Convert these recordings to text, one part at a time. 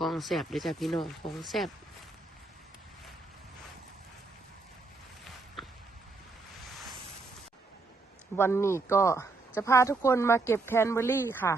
ของแสบเลยจ้ะพี่น้องของแสบวันนี้ก็จะพาทุกคนมาเก็บแคนเบอรี่ค่ะ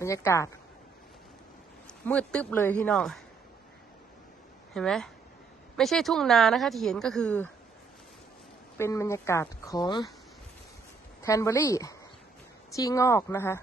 บรรยากาศ มืดตึ๊บเลยพี่น้อง เห็นไหมไม่ใช่ทุ่งนานะคะ ที่เห็นก็คือ เป็นบรรยากาศของแคนเบอรี่ที่งอกนะคะ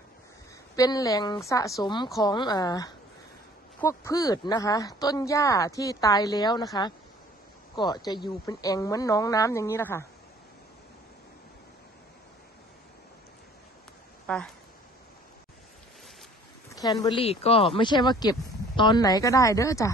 เป็นแหล่งสะสมของอ่า พวกพืชนะคะ ต้นหญ้าที่ตายแล้วนะคะ ก็จะอยู่เป็นแอ่งเหมือนน้องน้ำอย่างนี้แหละค่ะไปแคนเบอรี่ก็ไม่ใช่ว่าเก็บตอนไหนก็ได้เด้อจ้ะ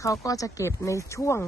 เขาก็จะเก็บในช่วง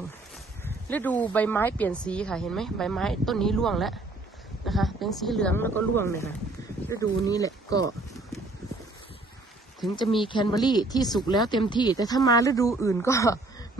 ฤดูใบไม้เปลี่ยนสีค่ะเห็นไหมใบไม้ต้นนี้ร่วงแล้วนะคะ เป็นสีเหลืองแล้วก็ร่วงเนี่ยค่ะฤดูนี้แหละก็ ถึงจะมีแคนเบอรี่ที่สุกแล้วเต็มที่ แต่ถ้ามาฤดูอื่นก็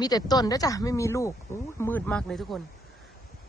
มีแต่ต้นนะจ้ะไม่มีลูกอู้มืดมากเลยทุกคน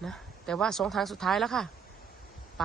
นะแต่ว่าสองทางสุดท้ายแล้วค่ะไป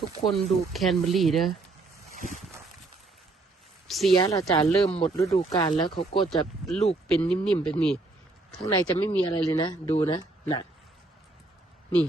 ทุกคนดูแคนเบอรี่เด้อเสียแล้วจ้ะเริ่มหมดฤดูกาลแล้วเขาก็จะลูกเป็นนิ่มๆแบบนี้ข้างในจะไม่มีอะไรเลยนะ ดูนะหน่ะนี่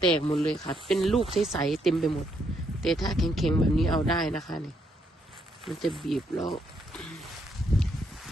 แตกหมดเลยค่ะ เป็นลูกใสๆเต็มไปหมด แต่ถ้าแข็งๆแบบนี้เอาได้นะคะนี่มันจะบีบแล้ว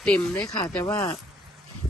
เต็มเลยค่ะ แต่ว่า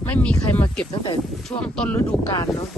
ไม่มีใครมาเก็บตั้งแต่ช่วงต้นฤดูกาลเนาะ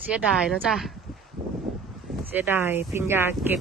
เสียดายนะจ๊ะ เสียดายพิญญาเก็บ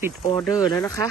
ปิดออเดอร์แล้วนะคะ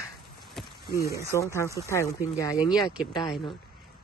นี่สองทางสุดท้ายของพิญญาอย่างเงี้ยเก็บได้เนาะ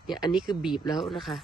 เนี่ยอันนี้คือบีบแล้วนะคะ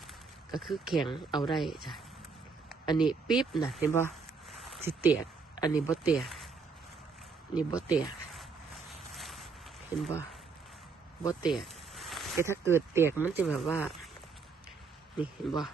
ก็คือแข็งเอาได้จ้ะ อันนี้ปิ๊บนะเห็นปะสิเตียก อันนี้บ่เตียนี่บ่เตียเห็นปะบ่เตียแต่ถ้าเกิดเตียกมันจะแบบว่า นี่เห็นปะ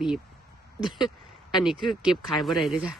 บีบ อันนี้คือเก็บขายบ่ได้เลยจ้ะ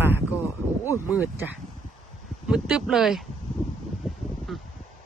ป่าก็โอ้ยมืดจ้ะ มืดตึ๊บเลย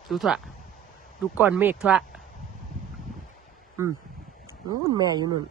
ดูเถอะดูก้อนเมฆเถอะอืมนู้นแม่อยู่นู่น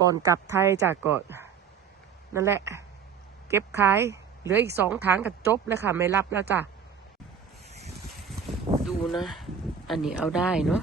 ก่อนกลับไทยจากเก่อน นั่นแหละ เก็บขาย เหลืออีกสองถังกับจบเลยค่ะ ไม่รับแล้วจ้ะ ดูนะ อันนี้เอาได้เนาะ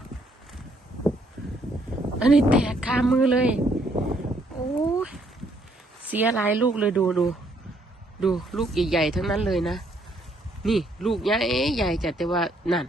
อันนี้แตกคามือเลย โอ้เสียหลายลูกเลยดูดู ดูลูกใหญ่ๆทั้งนั้นเลยนะ นี่ลูกใหญ่ใหญ่จัดแต่ว่านั่น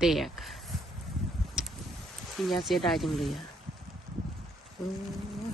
แตกพี่ยาเสียดายจังเลยอะอืม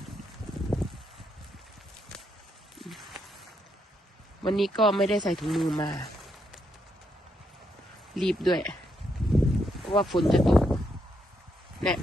วันนี้ก็ไม่ได้ใส่ถุงมือมา รีบด้วย เพราะว่าฝนจะตกเนี่ย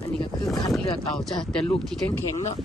อันนี้ก็คือคัดเลือกเอาจ้ะแต่ลูกที่แข็งๆเนาะ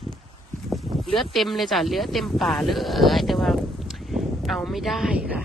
เหลือเต็มเลยจ้ะเหลือเต็มป่าเลยแต่ว่าเอาไม่ได้ค่ะ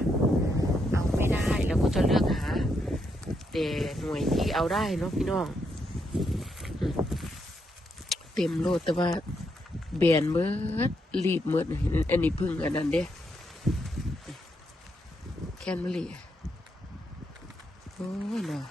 เอาไม่ได้แล้วก็จะเลือกหา แต่หน่วยที่เอาได้เนาะพี่น้อง เต็มโลดแต่ว่าแบนเบิดรีบเมิดอันนี้พึ่งอันนั้นเด้แคนมะลิโอ้เนาะ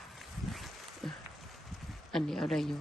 อันนี้เอาได้อยู่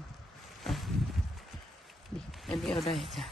นี่อันนี้เอาได้จ้ะ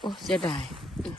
โอ้เสียดายอืม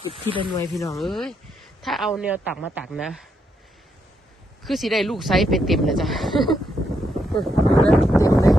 ขุดที่ละหน่วยพี่น้องเอ้ย ถ้าเอาแนวตักมาตักนะ คือสิได้ลูกไซส์ไปเต็มเลยจ้ะ เออแล้วลูกเต็มเลย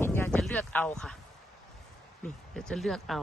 พิญญาจะเลือกเอาค่ะ นี่เดี๋ยวจะเลือกเอา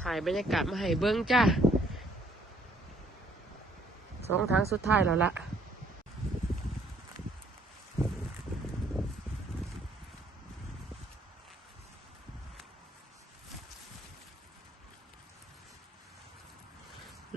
ถ่ายบรรยากาศมาให้เบิ้งจ้าสองทางสุดท้ายแล้วละ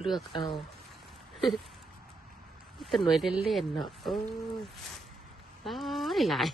เลือกเอามีตะหน่วยเล่นๆเนาะโอ้หลายหลาย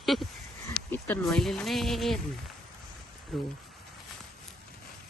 มีตะหน่วยเล่นๆดู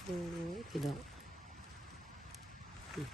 โอ้พี่น้องอืม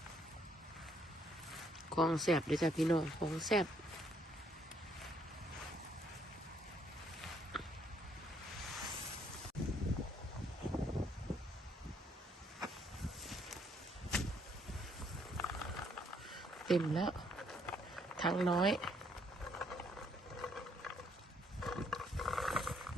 ของแสบเลยจ้ะพี่น้องของแสบ ต็มแล้วถังน้อย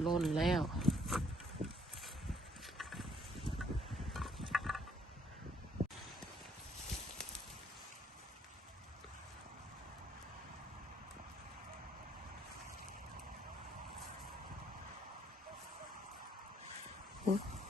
ล้นแล้ว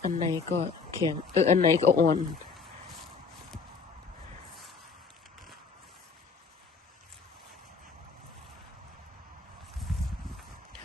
อันไหนก็แข็งเออ อันไหนก็อ่อน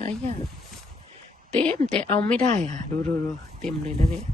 ายากเต็มแต่เอาไม่ได้อะ ดูดูดูเต็มเลยนะเนี่ย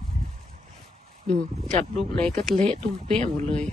ดูจับลูกไหนก็เละตุ้มเป๊ะหมดเลย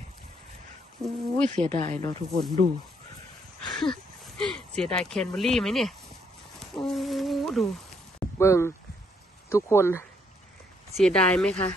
อุ้ยเสียดายเนาะทุกคนดู เสียดายแคนเบอรี่ไหมเนี่ยโอ้ดู เบิงทุกคนเสียดายไหมคะ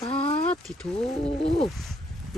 ป๊าดทิทู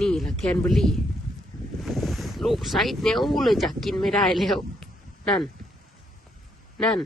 นี่แหละแคนเบอรี่ ลูกไซส์เนี้ยเลยจะกินไม่ได้แล้ว นั่น นั่น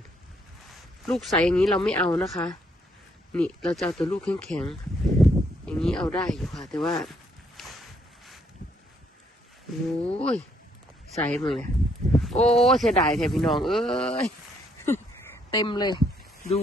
ลูกใสอย่างนี้เราไม่เอานะคะ นี่เราจะเอาแต่ลูกแข็งๆอย่างนี้เอาได้อยู่ค่ะ แต่ว่าโอ้ยใส่มึงเลยโอ้เสียดายแทพี่น้อง เอ้ยเต็มเลย ดู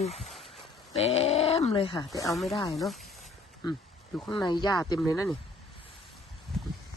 เต็มเลยค่ะ แต่เอาไม่ได้เนาะอืมอยู่ข้างในหญ้าเต็มเลยนะนี่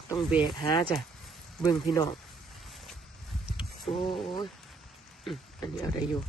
ต้องเบรกหาจ้ะเบิ่งพี่น้อง โอ้ย อันนี้เอาได้อยู่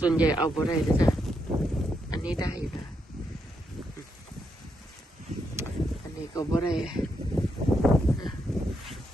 ส่วนใหญ่เอาบ่ได้เลยจ้ะอันนี้ได้อยู่นะ อันนี้ก็บ่ได้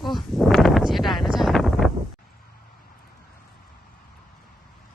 โอ้เสียดายนะจ๊ะ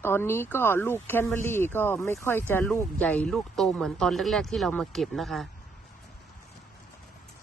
ตอนนี้ก็ลูกแคนเบอรี่ก็ไม่ค่อยจะลูกใหญ่ลูกโตเหมือนตอนแรก ๆ ที่เรามาเก็บนะคะ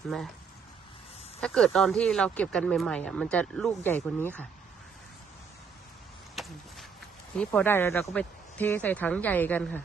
นไหมถ้าเกิดตอนที่เราเก็บกันใหม่ๆอะ มันจะลูกใหญ่กว่านี้ค่ะ นี้พอได้แล้วเราก็ไปเทใส่ถังใหญ่กันค่ะ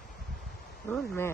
นู่นแม่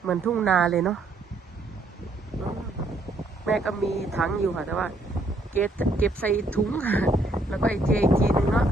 เหมือนทุ่งนาเลยเนาะแม่ก็มีถังอยู่ค่ะ แต่ว่า เก็บเก็บใส่ถุงค่ะ แล้วก็ไอเทอีกทีนึงเนาะ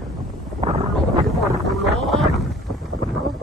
ดูลมทุกคนดูลมโอ้โห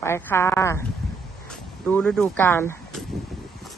ไปค่ะ ดูฤดูกาล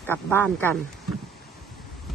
กลับบ้านกัน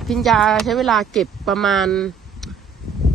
พิญญาใช้เวลาเก็บประมาณ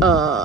เอ่อ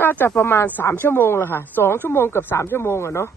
น่าจะประมาณสามชั่วโมงแหละค่ะสองชั่วโมงกับสามชั่วโมงอะเนาะ